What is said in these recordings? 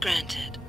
Granted.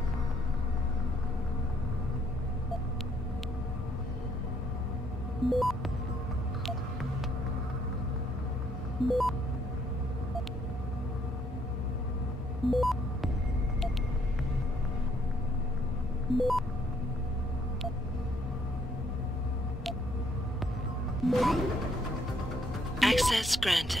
Access granted.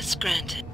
Granted.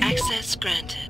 Access granted.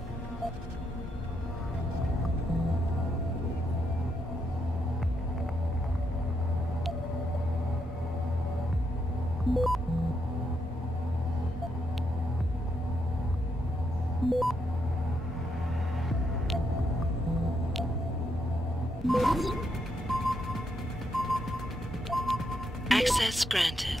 Granted.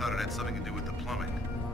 Thought it had something to do with the plumbing.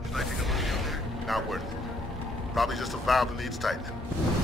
Should I take a look down there? Not worth it. Probably just a valve that needs tightening.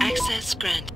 Access granted.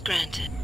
Granted.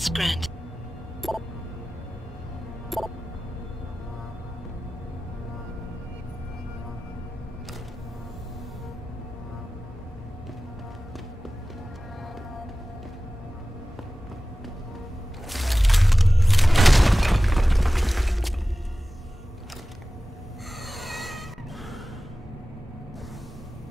Access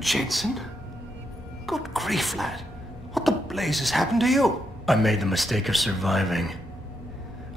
Jensen? Good grief, lad. What the blazes happened to you? I made the mistake of surviving.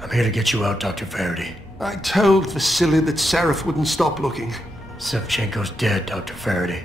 I'm here to get you out, Dr. Faraday. I told Vasily that Sarif wouldn't stop looking. Sevchenko's dead, Dr. Faraday.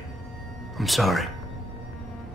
I'm sorry.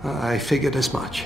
I figured as much.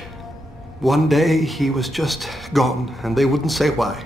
One day he was just gone, and they wouldn't say why.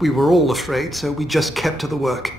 We were all afraid, so we just kept to the work.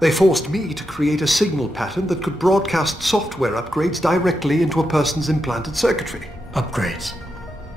They forced me to create a signal pattern that could broadcast software upgrades directly into a person's implanted circuitry. Upgrades?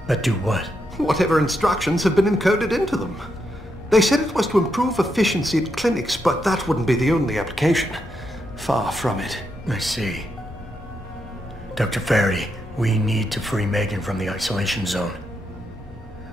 That do what? Whatever instructions have been encoded into them. They said it was to improve efficiency at clinics, but that wouldn't be the only application. Far from it. I see. Dr. Faraday, we need to free Megan from the isolation zone.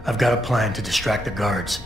I've got a plan to distract the guards.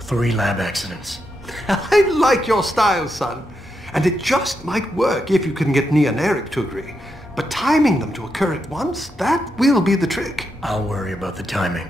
Three lab accidents. I like your style, son. And it just might work if you can get Nia and Eric to agree. But timing them to occur at once, that will be the trick. I'll worry about the timing.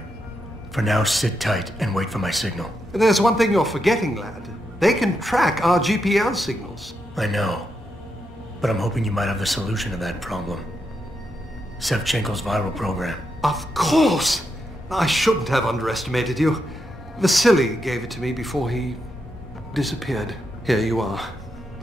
For now, sit tight and wait for my signal. There's one thing you're forgetting, lad. They can track our GPL signals. I know. But I'm hoping you might have the solution to that problem. Sevchenko's viral program. Of course! I shouldn't have underestimated you. Vasily gave it to me before he disappeared. Here you are.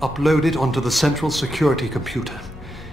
Upload it onto the central security computer.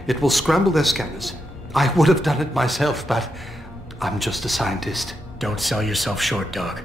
It will scramble their scanners. I would have done it myself, but I'm just a scientist. Don't sell yourself short, Doc.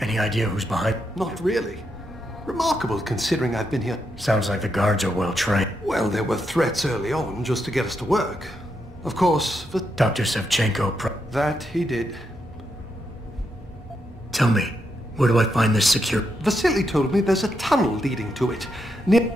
Any idea who's behind? Not really. Remarkable considering I've been here. Sounds like the guards are well trained. Well, there were threats early on just to get us to work. Of course, the... Dr. Sevchenko pro- That he did. Tell me, where do I find this secure... Vasily told me there's a tunnel leading to it. Near...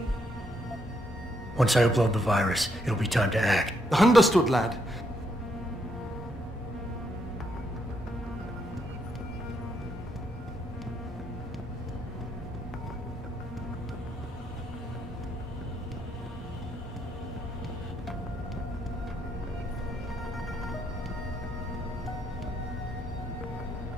Once I upload the virus, it'll be time to act. Understood, lad.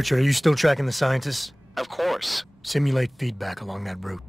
Pritchard, are you still tracking the scientists? Of course. Simulate feedback along that route.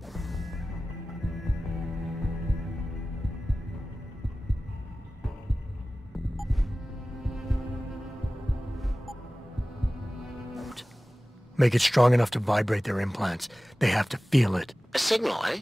Make it strong enough to vibrate their implants. They have to feel it. A signal, eh?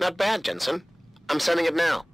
Not bad, Jensen. I'm sending it now.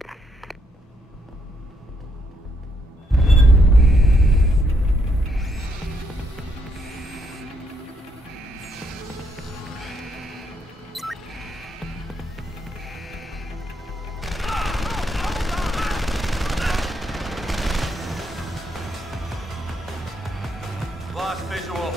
Lost visual.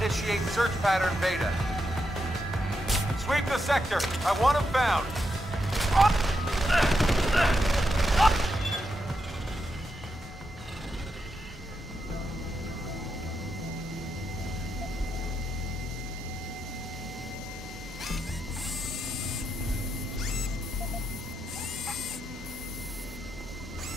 Initiate search pattern beta. Sweep the sector. I want him found.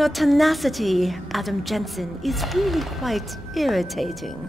Your tenacity, Adam Jensen, is really quite irritating.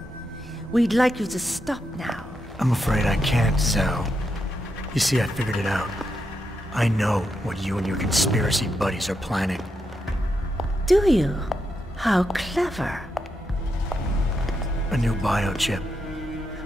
We'd like you to stop now. I'm afraid I can't, Sal. You see, I figured it out. I know what you and your conspiracy buddies are planning. Do you? How clever. A new biochip.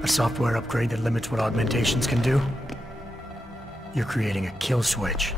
A software upgrade that limits what augmentations can do. You're creating a kill switch.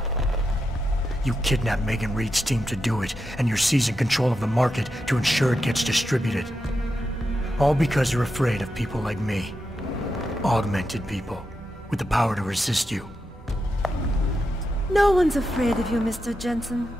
You kidnapped Megan Reed's team to do it, and you're seizing control of the market to ensure it gets distributed. All because you're afraid of people like me. Augmented people, with the power to resist you. No one's afraid of you, Mr. Jensen.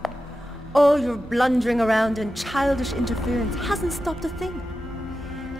All your blundering around and childish interference hasn't stopped a thing.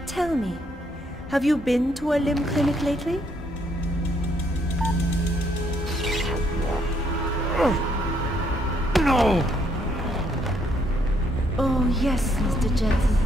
Tell me, have you been to a limb clinic lately? Oh yes, Mr. Jensen.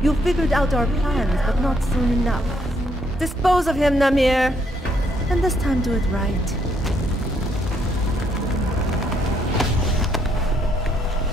You figured out our plans, but not soon enough. Dispose of him, Namir. And this time do it right.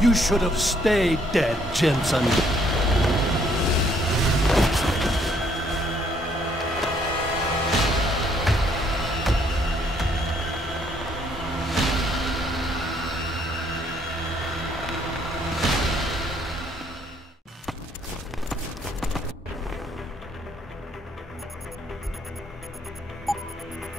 You should have stayed dead, Jensen.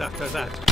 After that.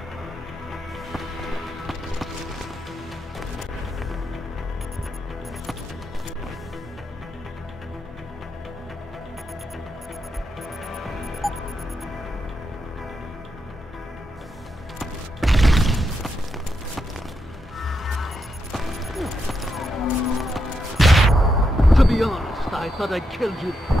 I thought I'd killed you.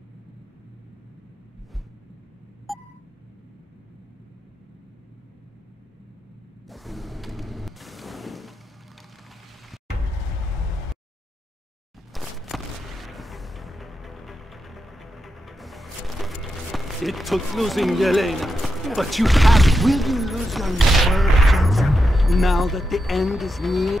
Took losing Yelena, but you have. Will you lose your nerve, Jensen? Now that the end is near?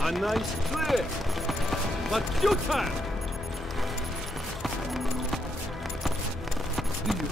A nice trick, but futile.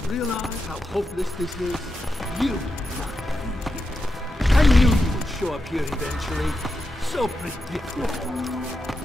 Realize how hopeless this is? You not be here. I knew you would show up here eventually. So predictable.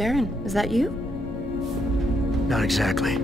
Jaren, is that you? Not exactly.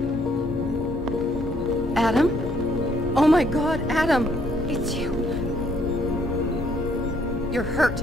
Adam? Oh my god, Adam! It's you! You're hurt.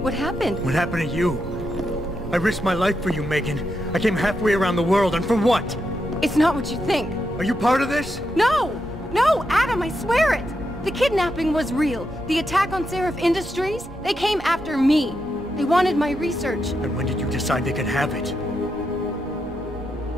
What happened? What happened to you? I risked my life for you, Megan. I came halfway around the world, and for what? It's not what you think. Are you part of this? No! No, Adam, I swear it! The kidnapping was real. The attack on Sarif Industries, they came after me. They wanted my research. And when did you decide they could have it?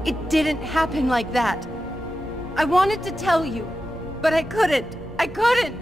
It didn't happen like that. I wanted to tell you, but I couldn't. I couldn't!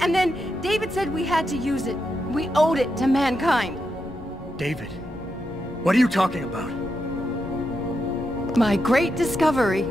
And then David said we had to use it. We owed it to mankind. David, what are you talking about? My great discovery.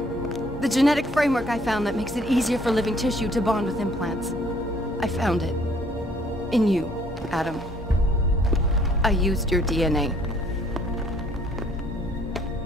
The genetic framework I found that makes it easier for living tissue to bond with implants. I found it. In you, Adam. I used your DNA.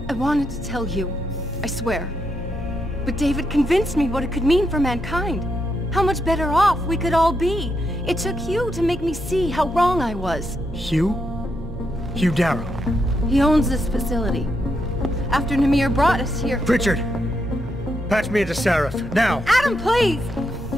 I wanted to tell you, I swear. But David convinced me what it could mean for mankind. How much better off we could all be. It took Hugh to make me see how wrong I was. Hugh? Hugh Darrow. He owns this facility. After Namir brought us here... Pritchard! Patch me into Sarif, now! Adam, please!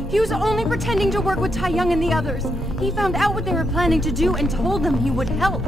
He was only pretending to work with Tai Yong and the others. He found out what they were planning to do and told them he would help.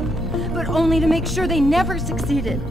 But only to make sure they never succeeded.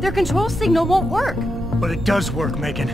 Their control signal won't work. But it does work, Megan.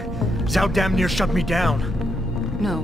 Zhao damn near shut me down. No.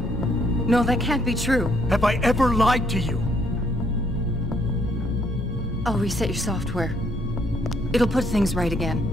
No, that can't be true. Have I ever lied to you? I'll reset your software. It'll put things right again.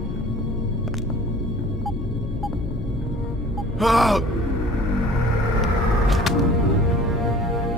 Ah!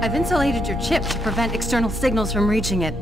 I've insulated your chip to prevent external signals from reaching it.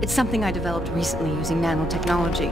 It's something I developed recently using nanotechnology.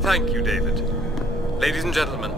Thank you, David. Ladies and gentlemen,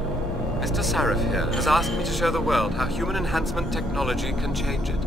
Mr. Sarif here has asked me to show the world how human enhancement technology can change it.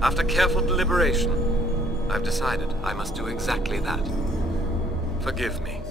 After careful deliberation, I've decided I must do exactly that. Forgive me.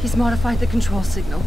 He's modified the control signal.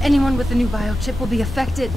Anyone with the new biochip will be affected.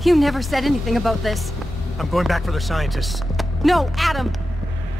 Hugh never said anything about this. I'm going back for the scientists. No, Adam!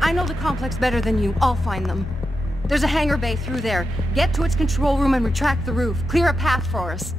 I know the complex better than you. I'll find them. There's a hangar bay through there. Get to its control room and retract the roof. Clear a path for us.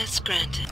Access granted.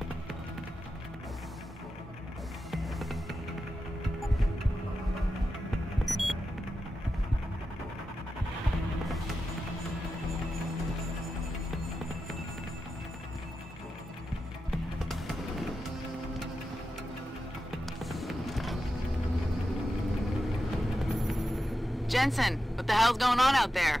Jensen, what the hell's going on out there?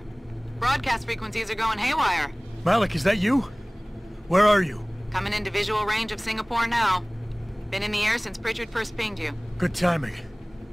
Broadcast frequencies are going haywire. Malik, is that you? Where are you? Coming into visual range of Singapore now. Been in the air since Pritchard first pinged you. Good timing.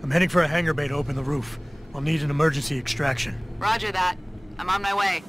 I'm heading for a hangar bay to open the roof. I'll need an emergency extraction. Roger that. I'm on my way.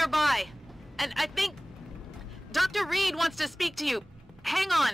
Nearby. And I think... Dr. Reed wants to speak to you. Hang on.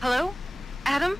Hello? Adam?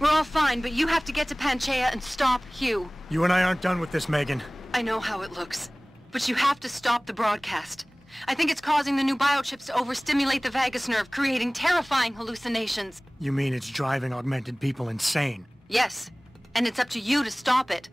We're all fine, but you have to get to Panchaea and stop Hugh. You and I aren't done with this, Megan. I know how it looks. But you have to stop the broadcast. I think it's causing the new biochips to overstimulate the vagus nerve, creating terrifying hallucinations. You mean it's driving augmented people insane? Yes, and it's up to you to stop it.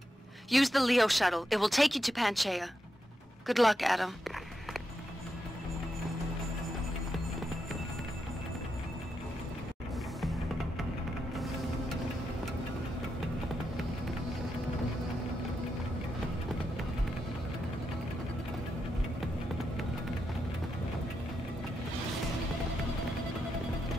Use the Leo shuttle. It will take you to Panchaea. Good luck, Adam.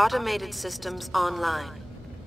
Automated systems online.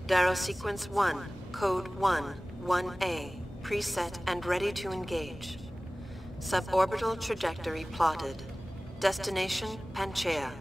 Darrow sequence 1, code 1, 1A, preset and ready to engage. Suborbital trajectory plotted. Destination Panchaea.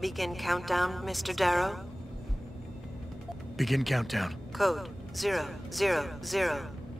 Begin countdown, Mr. Darrow. Begin countdown. Code 000.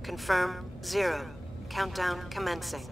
Confirm 0. Countdown commencing.